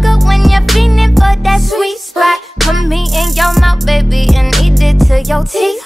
when you're feeling for that sweet spot. Put me in your mouth, baby, and eat it till your teeth